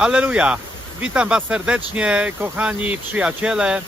Alleluja! Witam Was serdecznie, kochani przyjaciele,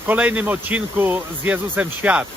w kolejnym odcinku z Jezusem Świat.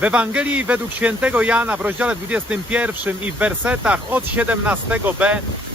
W Ewangelii według świętego Jana w rozdziale 21 i w wersetach od 17b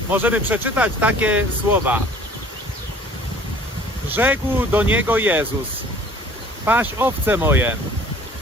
możemy przeczytać takie słowa. Rzekł do niego Jezus: Paś owce moje.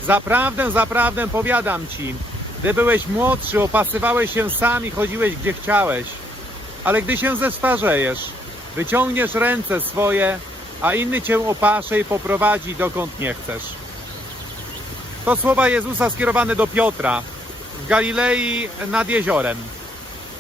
Zaprawdę, zaprawdę powiadam ci, gdy byłeś młodszy, opasywałeś się sam i chodziłeś gdzie chciałeś. Ale gdy się zestarzejesz, wyciągniesz ręce swoje, a inny cię opasze i poprowadzi dokąd nie chcesz. To słowa Jezusa skierowane do Piotra w Galilei nad jeziorem.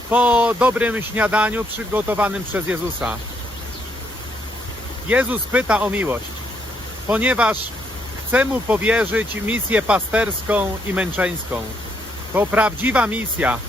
Po dobrym śniadaniu przygotowanym przez Jezusa. Jezus pyta o miłość, ponieważ chce mu powierzyć misję pasterską i męczeńską. To prawdziwa misja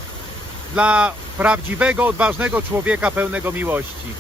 dla prawdziwego, odważnego człowieka pełnego miłości.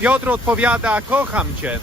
Piotr odpowiada: Kocham Cię.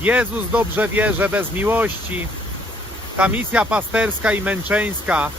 Jezus dobrze wie, że bez miłości ta misja pasterska i męczeńska,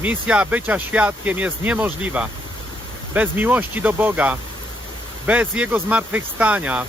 misja bycia świadkiem jest niemożliwa. Bez miłości do Boga, bez Jego zmartwychwstania,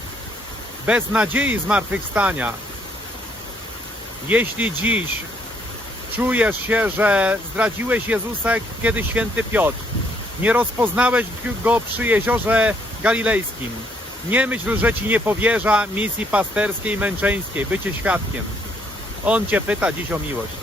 bez nadziei zmartwychwstania. Jeśli dziś czujesz się, że zdradziłeś Jezusa kiedy święty Piotr, nie rozpoznałeś go przy jeziorze galilejskim, nie myśl, że ci nie powierza misji pasterskiej, męczeńskiej, bycie świadkiem. On cię pyta dziś o miłość.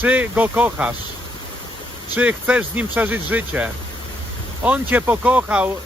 Czy go kochasz? Czy chcesz z nim przeżyć życie? On cię pokochał,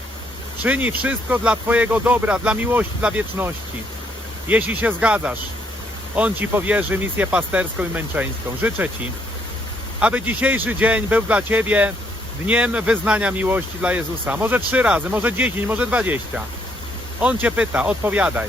czyni wszystko dla twojego dobra, dla miłości, dla wieczności. Jeśli się zgadzasz, on ci powierzy misję pasterską i męczeńską. Życzę ci, aby dzisiejszy dzień był dla ciebie dniem wyznania miłości dla Jezusa. Może trzy razy, może dziesięć, może dwadzieścia. On cię pyta, odpowiadaj.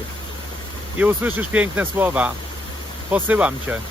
I usłyszysz piękne słowa. Posyłam cię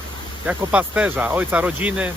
jako pasterza, ojca rodziny,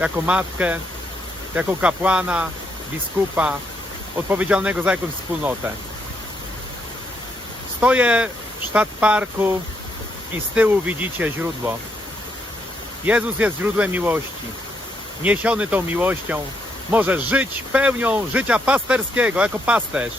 jako matkę, jako kapłana, biskupa, odpowiedzialnego za jakąś wspólnotę. Stoję w sztat parku i z tyłu widzicie źródło. Jezus jest źródłem miłości. Niesiony tą miłością możesz żyć pełnią życia pasterskiego jako pasterz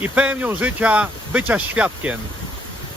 i pełnią życia bycia świadkiem.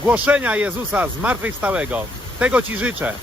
Głoszenia Jezusa zmartwychwstałego. Tego Ci życzę.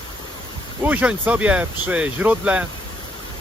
Usiądź sobie przy źródle,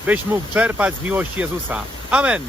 byś mógł czerpać z miłości Jezusa. Amen.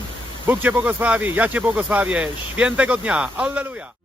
Bóg Cię błogosławi, ja Cię błogosławię. Świętego dnia. Alleluja.